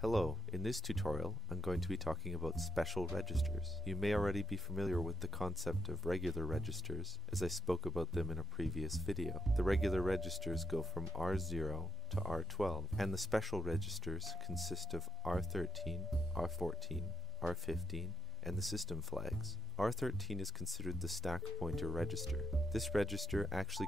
Hello, in this tutorial I'm going to be talking about special registers. You may already be familiar with the concept of regular registers as I spoke about them in a previous video. The regular registers go from R0 to R12 and the special registers consist of R13, R14, R15, and the system flags. R13 is considered the stack pointer register. This register actually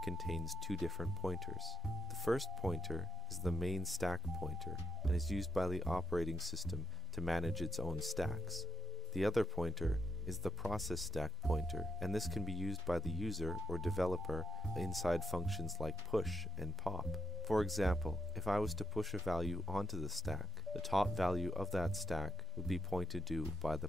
contains two different pointers. The first pointer is the main stack pointer and is used by the operating system to manage its own stacks. The other pointer is the process stack pointer, and this can be used by the user or developer inside functions like push and pop. For example, if I was to push a value onto the stack, the top value of that stack would be pointed to by the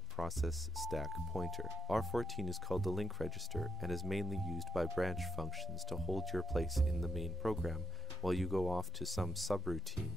process stack pointer. R14 is called the link register and is mainly used by branch functions to hold your place in the main program while you go off to some subroutine.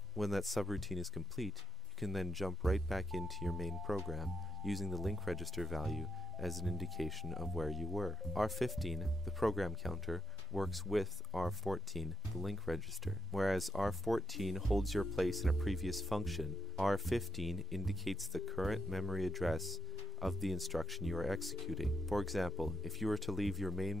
When that subroutine is complete, can then jump right back into your main program using the link register value as an indication of where you were. R15, the program counter, works with R14, the link register. Whereas R14 holds your place in a previous function, R15 indicates the current memory address of the instruction you are executing. For example, if you were to leave your main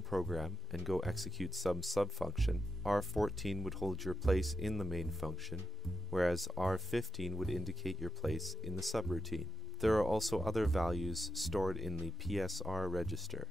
program and go execute some subfunction, R14 would hold your place in the main function, whereas R15 would indicate your place in the subroutine. There are also other values stored in the PSR register.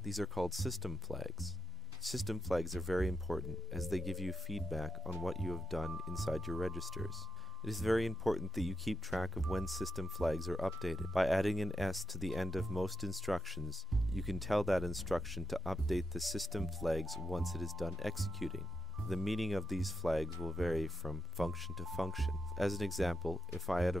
These are called system flags. System flags are very important as they give you feedback on what you have done inside your registers. It is very important that you keep track of when system flags are updated. By adding an S to the end of most instructions, you can tell that instruction to update the system flags once it is done executing. The meaning of these flags will vary from function to function. As an example, if I had a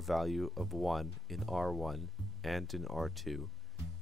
value of 1 in R1 and in R2,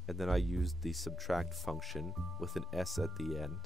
and then I used the subtract function with an S at the end,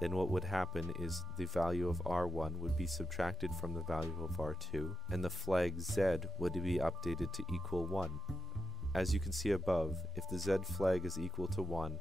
then what would happen is the value of R1 would be subtracted from the value of R2, and the flag Z would be updated to equal 1. As you can see above, if the Z flag is equal to 1,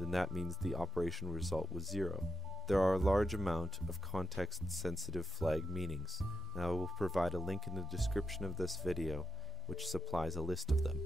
then that means the operation result was 0. There are a large amount of context-sensitive flag meanings, and I will provide a link in the description of this video which supplies a list of them.